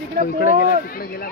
इकडे गेला. तिकडे गेला.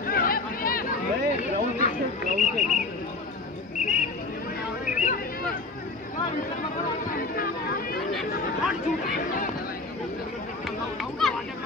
ए, ground check कर, ground check.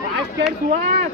Fast खेळ, सुहास.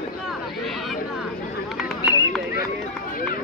हात लागला.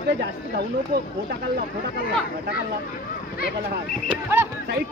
इथे जास्त जाऊ नको खोटा काढला खोटा काढला खोटा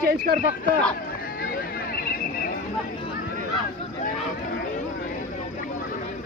चेंज कर फक्त.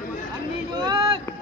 ए,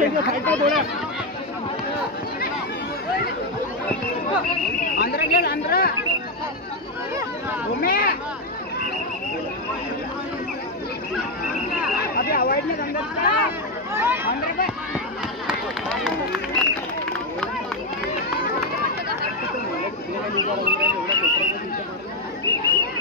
खेळ अंदर अंदर खेळ अंदर घुमे अभी अवॉइड नहीं अंदर अंदर पे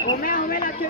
घुमे घुमे लक्ष्य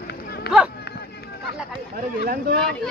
अरे गेला तो गाडी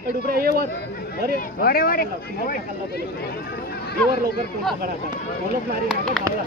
ए, डुकऱ्या ये वर. अरे. ये वर लवकर तुमचा कडा बोलच मारी नका धावला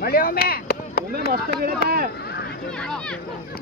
बढ़िया हो मैं उमे मस्त खेळत आहे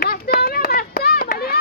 मस्त आहे मस्त बढिया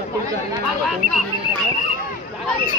अपील चालले दोन तीन मिनिटात.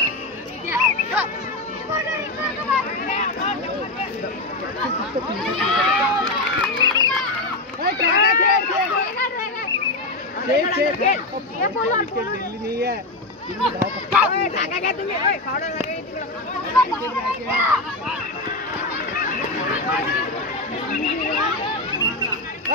खेळ, खेळ, खेळ. हे बोलवा, विकेट बोलवा. दिल्ली नाही आहे दिल्ली टाका क्या तुम्ही ओए फावडा लागे तिकडं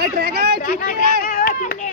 ड्रॅगन चिमणी ओए चिमणी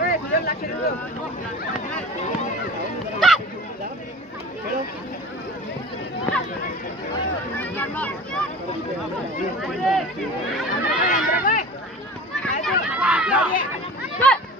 ओए तुझं लक्ष दे खेळो.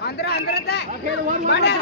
अंदर अंदर हा, बडे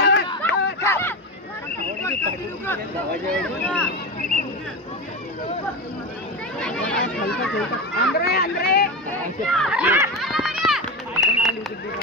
वर. अंदर आहे अंदर आहे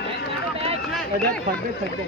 अजय खड्डे खड्डे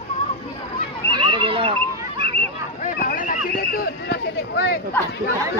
अरे गेला ओए फावडा लक्ष दे तू तू लक्ष दे ओए तो पक्षी, पक्षी.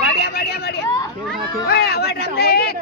बढिया बढिया खेळ हा खेळ ओय आवाज़ रमते एक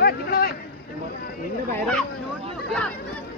ओय तिकडे ओय इंदू बाहेर बढिया बढिया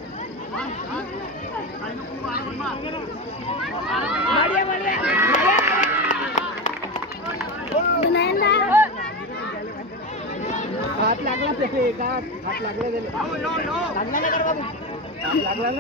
हात लागला एका त्याला लागला ना कर बाबू लागला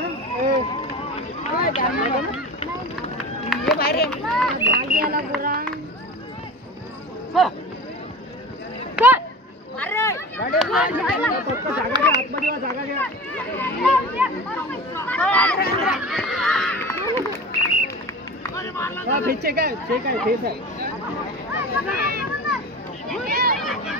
हा फेचे काय फे काय फेस आहे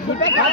दीपे हा,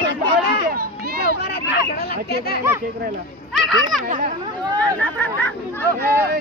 काय फेक म्हणते आहे, रे?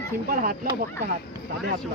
दीपे उभा राहा, लाव फक्त हात साधे हात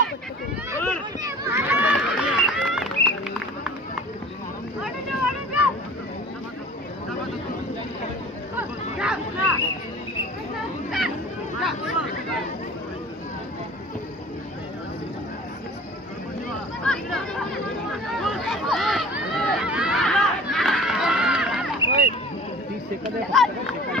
तीस सेकंद आहे फक्त का? सेकंद आहे.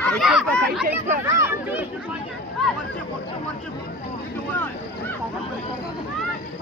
साईड चेक कर, साईड चेक कर.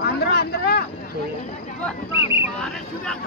अंदर अंदर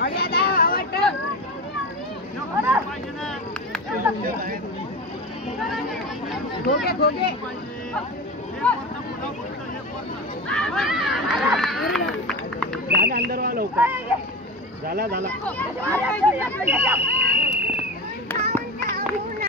बढिया दा आवाज़ घोगे घोगे. झालं अंदर वा लवकर. झाला झाला.